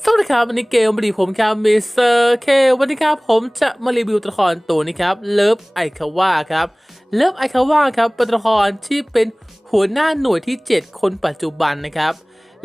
สวัสดีครับวันนี้เกมบรีผมครับมิสเตอร์เควันนี้ครับผมจะมารีวิวตัวละครตัวนี้ครับเลิฟไอคาว่าครับเลิฟไอคาว่าครับเป็นตัวละครที่เป็นหัวหน้าหน่วยที่ 7 คนปัจจุบันนะครับ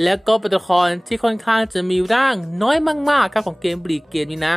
แล้วก็เป็นตัวละครที่ค่อนข้างจะมีร่างน้อยมากๆครับของเกมบรีเกมนี้นะ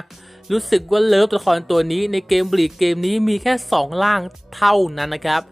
รู้สึกว่าเลิฟตัวละครตัวนี้ในเกมบรีเกมนี้มีแค่ 2 ร่างเท่านั้นนะครับ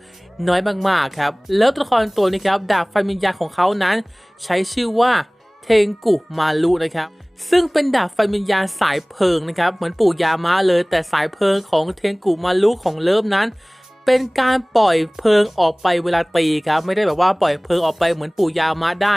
น้อยมากๆครับเลิฟตัวละครตัวนี้ครับดาบไฟวิญญาของเขานั้น ใช้ชื่อว่า เทงกุมารุนะครับซึ่งเป็นดาบไฟวิญญาณสายเพลิงนะครับ เหมือนปู่ยามะเลยแต่สายเพลิงของเทงกุมารุของเลิฟนั้น เป็นการปล่อยเพลิงออกไปเวลาตีครับไม่ได้แบบว่าปล่อยเพลิงออกไปเหมือนปู่ยามะได้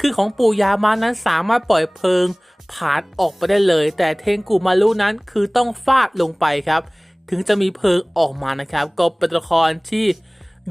คือของปู่ยามะนั้นสามารถปล่อยเพลิงผ่านออกไปได้เลย แต่เทงกุมารุนั้นคือต้องฟาดลงไปครับ ถึงจะมีเพลิงออกมานะครับ ก็เป็นตัวละครที่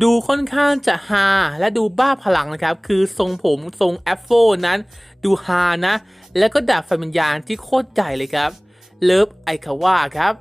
ดูค่อนข้างจะฮาและดูบ้าพลังนะครับ คือทรงผมทรงแอฟโฟนั้น ดูฮานะ แล้วก็ดาบไฟวิญญาณที่โคตรใหญ่เลยครับ เลิฟไอคาว่าครับ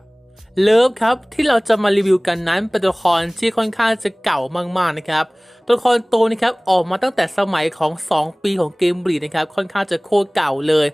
เลิฟครับที่เราจะมารีวิวกันนั้นเป็นตัวละครที่ค่อนข้างจะเก่ามากๆนะครับ ตัวละครตัวนี้ครับออกมาตั้งแต่สมัยของ 2 ปีของเกมบรีดนะครับ ค่อนข้างจะโคตรเก่าเลย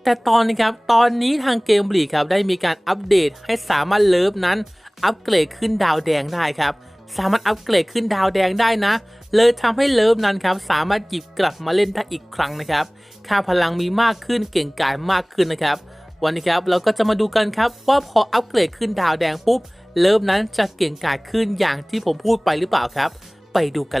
แต่ตอนนี้ครับตอนนี้ทางเกมบรีดครับได้มีการอัปเดตให้สามารถเลิฟนั้นอัปเกรดขึ้นดาวแดงได้ครับ สามารถอัปเกรดขึ้นดาวแดงได้นะ เลยทำให้เลิฟนั้นครับสามารถหยิบกลับมาเล่นได้อีกครั้งนะครับ ค่าพลังมีมากขึ้นเก่งกาจมากขึ้นนะครับ วันนี้ครับเราก็จะมาดูกันครับว่าพออัปเกรดขึ้นดาวแดงปุ๊บ เลิฟนั้นจะเก่งกาจขึ้นอย่างที่ผมพูดไปหรือเปล่าครับ ไปดูกัน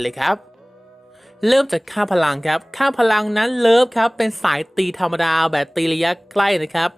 เลยครับเริ่มจากค่าพลังครับ ค่าพลังนั้นเลิฟครับเป็นสายตีธรรมดาแบบตีระยะใกล้นะครับ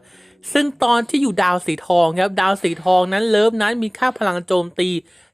ซึ่งตอนที่อยู่ดาวสีทองครับ ดาวสีทองนั้นเลิฟนั้นมีค่าพลังโจมตี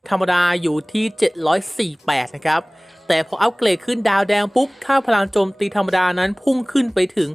ธรรมดาอยู่ที่ 748 นะครับ แต่พออัปเกรดขึ้นดาวแดงปุ๊บ ค่าพลังโจมตีธรรมดานั้นพุ่งขึ้นไปถึง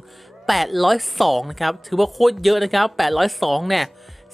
802 นะครับ ถือว่าโคตรเยอะนะครับ 802 เนี่ย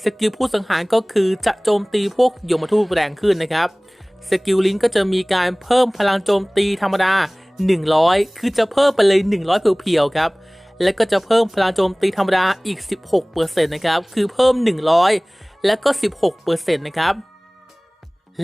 สกิลผู้สังหารก็คือจะโจมตีพวกยมทูตแรงขึ้นนะครับ สกิลลิงก์ก็จะมีการเพิ่มพลังโจมตีธรรมดา 100 คือจะเพิ่มไปเลย 100 เพียวๆ ครับ แล้วก็จะเพิ่มพลังโจมตีธรรมดาอีก 16%นะครับ คือเพิ่ม 100 แล้วก็ 16%นะครับ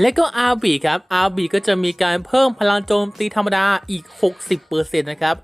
และก็ RB ครับ RB ก็จะมีการเพิ่มพลังโจมตีธรรมดาอีก 60%นะครับ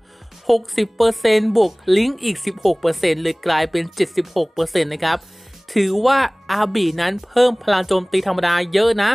60%บวกลิงก์อีก 16%เลยกลายเป็น 76%นะครับ ถือว่า RB นั้นเพิ่มพลังโจมตีธรรมดาเยอะนะ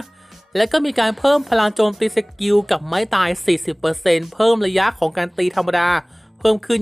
และก็มีการเพิ่มพลังโจมตีสกิลกับไม้ตาย 40%เพิ่มระยะของการตีธรรมดา เพิ่มขึ้น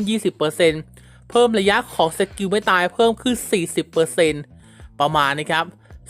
20%เพิ่มระยะของสกิลไม้ตายเพิ่มขึ้น 40%ประมาณนะครับ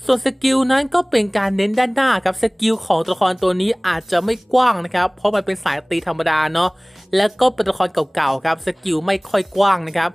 ส่วนสกิลนั้นก็เป็นการเน้นด้านหน้าครับสกิลของตัวละครตัวนี้อาจจะไม่กว้างนะครับ เพราะมันเป็นสายตีธรรมดาเนาะแล้วก็เป็นตัวละครเก่าๆครับสกิลไม่ค่อยกว้างนะครับ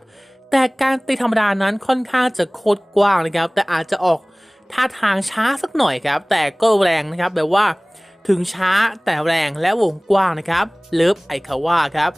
แต่การตีธรรมดานั้นค่อนข้างจะโคตรกว้างนะครับ แต่อาจจะออกท่าทางช้าสักหน่อยครับ แต่ก็แรงนะครับแบบว่าถึงช้าแต่แรงและวงกว้างนะครับเลิฟไอคาว่าครับ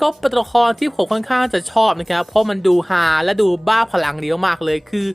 ก็เป็นตัวละครที่ผมค่อนข้างจะชอบนะครับ เพราะมันดูฮาและดูบ้าพลังเดียวมากเลยคือ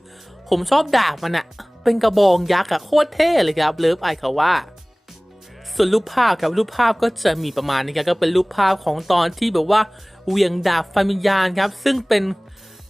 ผมชอบดาบมันอะเป็นกระบองยักษ์อะโคตรเท่เลยครับเลิฟไอคาว่า ส่วนรูปภาพครับรูปภาพก็จะมีประมาณนี้ครับก็เป็นรูปภาพของตอนที่แบบว่าเวียงดาบฟันวิญญาณครับ ซึ่งเป็น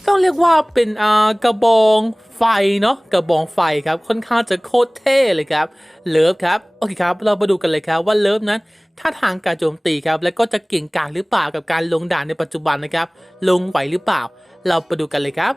ต้องเรียกว่าเป็นอ่ากระบองไฟเนาะกระบองไฟครับค่อนข้างจะโคตรเท่เลยครับเลิฟครับโอเคครับ เรามาดูกันเลยครับว่าเลิฟนั้นท่าทางการโจมตีครับ แล้วก็จะเก่งกาจหรือเปล่ากับการลงด่านในปัจจุบันนะครับ ลงไหวหรือเปล่า เราไปดูกันเลยครับ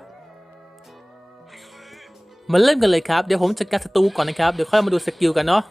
มาเริ่มกันเลยครับเดี๋ยวผมจัดการศัตรูก่อนนะครับเดี๋ยวค่อยมาดูสกิลกันเนาะ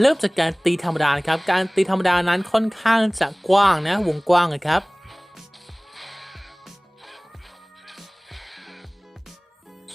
เริ่มจากการตีธรรมดานะครับ การตีธรรมดานั้นค่อนข้างจะกว้างนะวงกว้างเลยครับ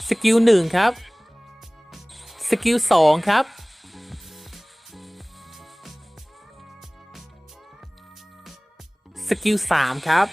สกิลหนึ่งครับ สกิลสองครับ สกิลสามครับ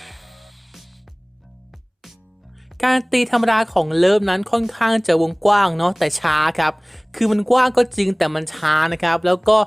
การตีธรรมดาของเลิฟนั้นค่อนข้างจะวงกว้างเนาะแต่ช้าครับ คือมันกว้างก็จริงแต่มันช้านะครับ แล้วก็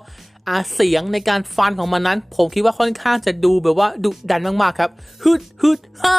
อาเสียงในการฟันของมันนั้น ผมคิดว่าค่อนข้างจะดูแบบว่าดุดันมากๆครับฮึดฮึดฮ่า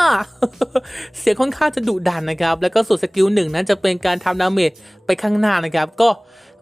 เสียงค่อนข้างจะดุดันนะครับ แล้วก็ส่วนสกิลหนึ่งนั้นจะเป็นการทำดาเมจไปข้างหน้านะครับ ก็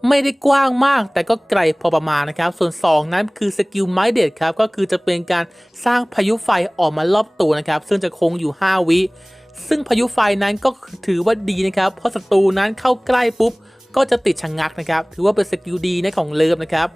ไม่ได้กว้างมาก แต่ก็ไกลพอประมาณนะครับ ส่วน 2 นั้นคือสกิลไม้เด็ดครับ ก็คือจะเป็นการสร้างพายุไฟออกมารอบตัวนะครับ ซึ่งจะคงอยู่ 5 วิ ซึ่งพายุไฟนั้นก็ถือว่าดีนะครับ เพราะศัตรูนั้นเข้าใกล้ปุ๊บ ก็จะติดชะงงักนะครับ ถือว่าเป็นสกิลดีในของเลิฟนะครับ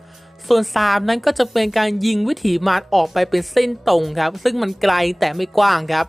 ส่วน 3 นั้นก็จะเป็นการยิงวิถีมารออกไปเป็นเส้นตรงครับ ซึ่งมันไกลแต่ไม่กว้างครับ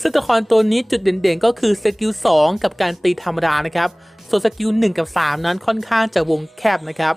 ซึ่งตัวละครตัวนี้จุดเด่นๆ ก็คือสกิล2กับการตีธรรมดานะครับ ส่วนสกิล1กับ 3 นั้นค่อนข้างจะวงแคบนะครับ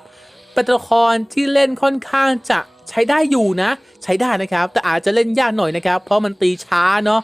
เป็นตัวละครที่เล่นค่อนข้างจะใช้ได้อยู่นะ ใช้ได้นะครับ แต่อาจจะเล่นยากหน่อยนะครับ เพราะมันตีช้าเนาะ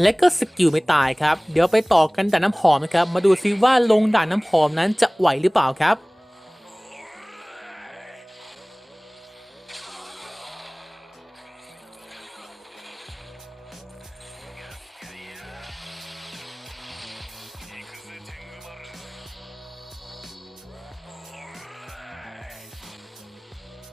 และก็สกิลไม่ตายครับ เดี๋ยวไปต่อกันด่านน้ำหอมนะครับ มาดูซิว่าลงด่านน้ำหอมนั้นจะไหวหรือเปล่าครับ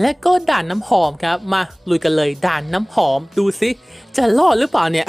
และก็ด่านน้ำหอมครับ มาลุยกันเลยด่านน้ำหอมดูซิ จะรอดหรือเปล่าเนี่ย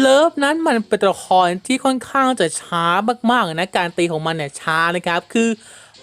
เลิฟนั้นมันเป็นตัวละครที่ค่อนข้างจะช้ามากๆนะการตีของมันเนี่ยช้านะครับ คือ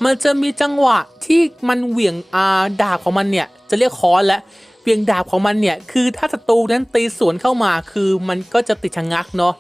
มันจะมีจังหวะที่มันเหวี่ยงอาดาบของมันเนี่ยจะเรียกคอนและเหวี่ยงดาบของมันเนี่ยคือถ้าศัตรูนั้นตีสวนเข้ามาคือมันก็จะติดชะงักเนาะ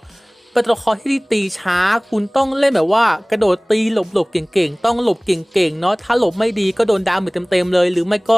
เป็นตัวละครที่ตีช้า คุณต้องเล่นแบบว่ากระโดดตีหลบหลบเก่งๆ ต้องหลบเก่งๆ เนาะถ้าหลบไม่ดีก็โดนดาเมจเต็มๆเลย หรือไม่ก็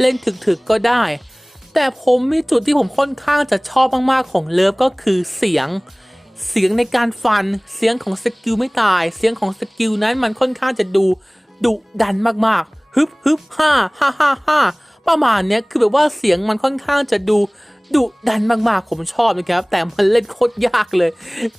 เล่นถึกๆก็ได้ แต่ผมมีจุดที่ผมค่อนข้างจะชอบมากๆของเลิฟก็คือเสียง เสียงในการฟันเสียงของสกิลไม่ตาย เสียงของสกิลนั้นมันค่อนข้างจะดูดุดันมากๆ ฮึบฮึบฮ่าฮ่าฮ่าฮ่าประมาณเนี้ยคือแบบว่าเสียงมันค่อนข้างจะดูดุดันมากๆ ผมชอบนะครับ แต่มันเล่นโคตรยากเลย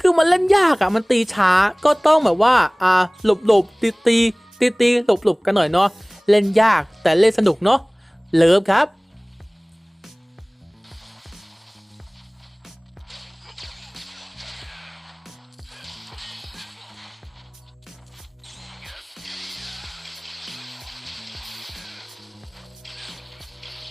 คือมันเล่นยากอะ่ะ มันตีช้าก็ต้องแบบว่า อ่า หลบหลบตีตีตีตีหลบหลบกันหน่อยเนาะ เล่นยากแต่เล่นสนุกเนาะ เลิฟครับ「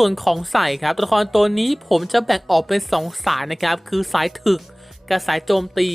ส่วนของใส่ครับตัวละครตัวนี้ผมจะแบ่งออกเป็น 2 สายนะครับ คือสายถึกกับสายโจมตี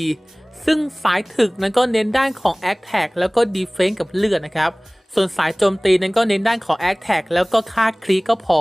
ซึ่งสายถึกนั้นก็เน้นด้านของแอคแท็กแล้วก็ดีเฟนส์กับเลือดนะครับ ส่วนสายโจมตีนั้นก็เน้นด้านของแอคแท็กแล้วก็ค่าคลิกก็พอ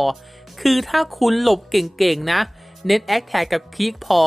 คือถ้าคุณหลบเก่งๆนะ เน้นแอคแท็กกับคลิกพอ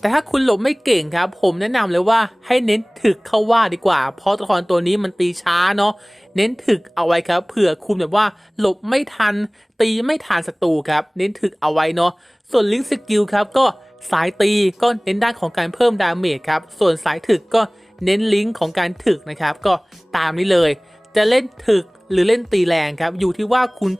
แต่ถ้าคุณหลบไม่เก่งครับ ผมแนะนำเลยว่าให้เน้นถึกเข้าว่าดีกว่า เพราะตัวละครตัวนี้มันตีช้าเนาะเน้นถึกเอาไว้ครับเผื่อคุณแบบว่าหลบไม่ทัน ตีไม่ทันศัตรูครับ เน้นถึกเอาไว้เนาะส่วนลิงก์สกิลครับก็สายตีก็เน้นด้านของการเพิ่มดาเมจครับ ส่วนสายถึกก็เน้นลิงก์ของการถึกนะครับ ก็ตามนี้เลย จะเล่นถึกหรือเล่นตีแรงครับ อยู่ที่ว่าคุณ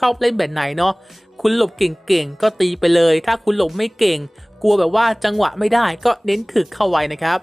ชอบเล่นแบบไหนเนาะคุณหลบเก่งๆก็ตีไปเลย ถ้าคุณหลบไม่เก่ง กลัวแบบว่าจังหวะไม่ได้ก็เน้นถึกเข้าไว้นะครับ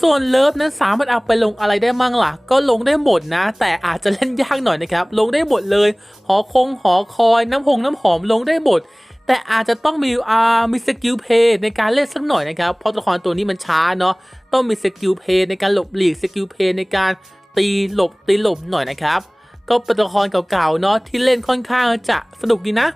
ส่วนเลิฟนั้นสามารถเอาไปลงอะไรได้มั่งล่ะ ก็ลงได้หมดนะ แต่อาจจะเล่นยากหน่อยนะครับ ลงได้หมดเลย หอคงหอคอยน้ำหงน้ำหอมลงได้หมดแต่อาจจะต้องมีอ่ามีสกิลเพย์ในการเล่นสักหน่อยนะครับ เพราะตัวละครตัวนี้มันช้าเนาะต้องมีสกิลเพย์ในการหลบหลีกสกิลเพย์ในการตีหลบตีหลบหน่อยนะครับ ก็เป็นตัวละครเก่าๆเนาะที่เล่นค่อนข้างจะสนุกดีนะ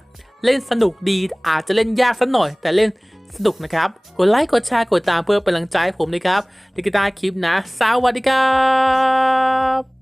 เล่นสนุกดีอาจจะเล่นยากสักหน่อย แต่เล่น สนุกนะครับ กดไลค์กดแชร์กดตามเพื่อเป็นกำลังใจให้ผมนะครับในกีตามคลิปนะ สวัสดีครับ